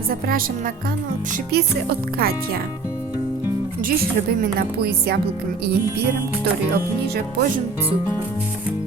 Zapraszam na kanał Przypisy od Katia. Dziś robimy napój z jabłkiem i imbirem, który obniży poziom cukru.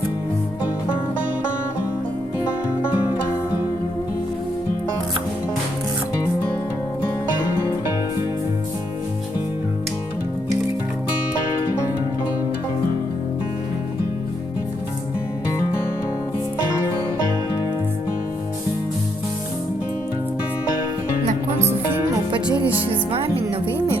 Filmu podzielę się z Wami nowymi,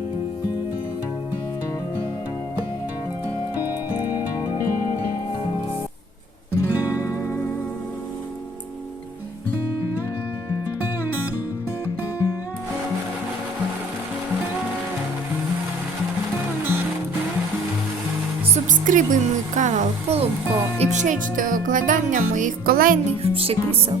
Субскрибуй мій канал Полубко і пшеч до оглядання моїх колейних пшикісел.